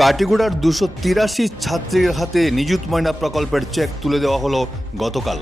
কাটিগুড়ার দুশো তিরাশি ছাত্রীর হাতে নিযুত ময়না প্রকল্পের চেক তুলে দেওয়া হলো গতকাল।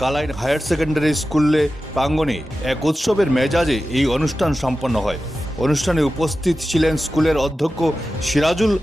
কালাইন হায়ার সেকেন্ডারি স্কুলে প্রাঙ্গণে এক উৎসবের মেজাজে এই অনুষ্ঠান সম্পন্ন হয়। অনুষ্ঠানে উপস্থিত ছিলেন স্কুলের অধ্যক্ষ সিরাজুল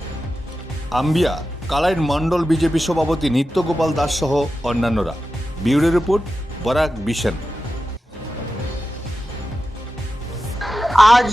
আম্বিয়া, কালাইন মণ্ডল বিজেপি সভাপতি নিত্যগোপাল দাস সহ অন্যান্যরা। বিউরো রিপোর্ট, বরাক বিশন আজ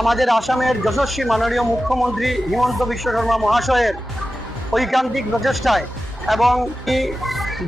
আমাদের আসামের যশস্বী মাননীয় মুখ্যমন্ত্রী হিমন্ত বিশ্ব শর্মা মহাশয়ের ঐকান্তিক প্রচেষ্টায় এবং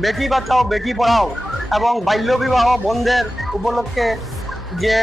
বেটি বাঁচাও, বেটি পড়াও এবং বাল্যবিবাহ বন্ধের উপলক্ষে যে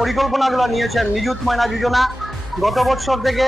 পরিকল্পনাগুলো নিয়েছেন নিযুত ময়না যোজনা, গত বছর থেকে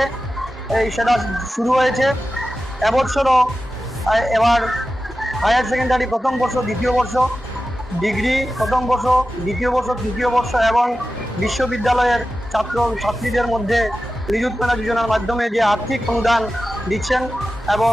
এই সেটা শুরু হয়েছে। এবছরও এবার হায়ার সেকেন্ডারি প্রথম বর্ষ, দ্বিতীয় বর্ষ, ডিগ্রি প্রথম বর্ষ, দ্বিতীয় বর্ষ, তৃতীয় বর্ষ এবং বিশ্ববিদ্যালয়ের ছাত্র ছাত্রীদের মধ্যে নিযুক্ত মেলা যোজনার মাধ্যমে যে আর্থিক অনুদান দিচ্ছেন এবং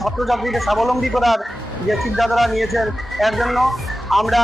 ছাত্রছাত্রীকে স্বাবলম্বী করার যে চিন্তাধারা নিয়েছেন এর জন্য আমরা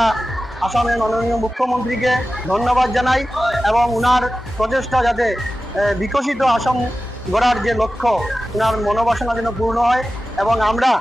আসামের মাননীয় মুখ্যমন্ত্রীকে ধন্যবাদ জানাই এবং উনার প্রচেষ্টা যাতে বিকশিত আসাম গড়ার যে লক্ষ্য ওনার মনোবাসনা যেন পূর্ণ হয় এবং আমরা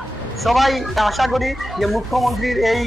সবাই আশা করি যে মুখ্যমন্ত্রীর এই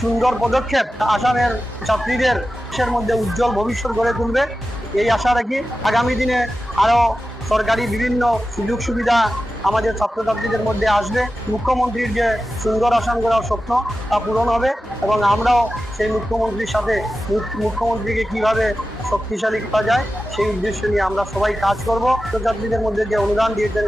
সুন্দর পদক্ষেপ আসামের ছাত্রীদের দেশের মধ্যে উজ্জ্বল ভবিষ্যৎ গড়ে তুলবে। এই আশা রাখি আগামী দিনে আরও সরকারি বিভিন্ন সুযোগ সুবিধা আমাদের ছাত্রছাত্রীদের মধ্যে আসবে। মুখ্যমন্ত্রীর যে সুন্দর আসাম গড়ার স্বপ্ন তা পূরণ হবে এবং আমরাও সেই মুখ্যমন্ত্রীর সাথে মুখ- মুখ্যমন্ত্রীকে কীভাবে শক্তিশালী করা যায় সেই উদ্দেশ্য নিয়ে আমরা সবাই কাজ করব। ছাত্রছাত্রীদের মধ্যে যে অনুদান দিয়েছেন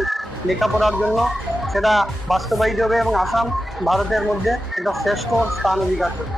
লেখাপড়ার জন্য, সেটা বাস্তবায়িত হবে এবং আসাম ভারতের মধ্যে একটা শ্রেষ্ঠ স্থান অধিকার করবে।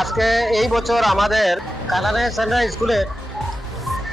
আজকে এই বছর আমাদের কালানে সেন্ট্রাল স্কুলে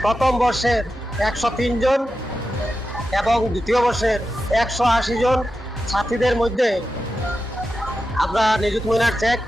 প্রথম বর্ষের একশো জন এবং দ্বিতীয় বর্ষের একশো আশি জন ছাত্রীদের মধ্যে আমরা নিযুত মহিলার চেক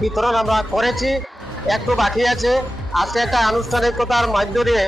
বিতরণ আমরা করেছি। একটু বাকি আছে। আজকে একটা আনুষ্ঠানিকতার মধ্য দিয়ে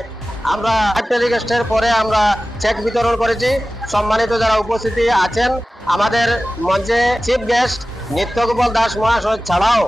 আমরা টেলিকাস্টের পরে আমরা চেক বিতরণ করেছি। সম্মানিত যারা উপস্থিতি আছেন, আমাদের মঞ্চে চিফ গেস্ট নিত্যগোপাল দাস মহাশয় ছাড়াও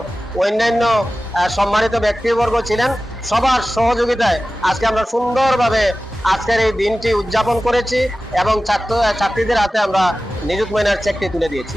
অন্যান্য সম্মানিত ব্যক্তিবর্গ ছিলেন। সবার সহযোগিতায় আজকে আমরা সুন্দরভাবে আজকের এই দিনটি উদযাপন করেছি এবং ছাত্র ছাত্রীদের হাতে আমরা নিযুত মহিনার চেকটি তুলে দিয়েছি।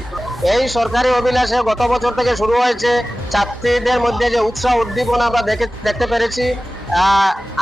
এই সরকারি অভিলাষে গত বছর থেকে শুরু হয়েছে ছাত্রীদের মধ্যে যে উৎসাহ উদ্দীপনা আমরা দেখে, দেখতে পেরেছি।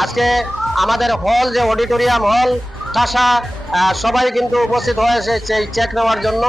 আজকে আমাদের হল, যে অডিটোরিয়াম হল, ঠাসা সবাই কিন্তু উপস্থিত হয়েছে সেই চেক নেওয়ার জন্য।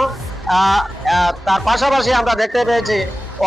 তার পাশাপাশি আমরা দেখতে পেয়েছি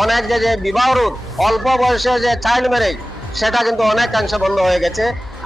অনেক যে যে বিবাহ রূপ, অল্প বয়সে যে চাইল্ড ম্যারেজ সেটা কিন্তু অনেকাংশে বন্ধ হয়ে গেছে।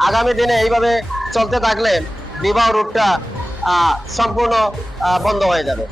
আগামী দিনে এইভাবে চলতে থাকলে বিবাহ রূপটা সম্পূর্ণ বন্ধ হয়ে যাবে।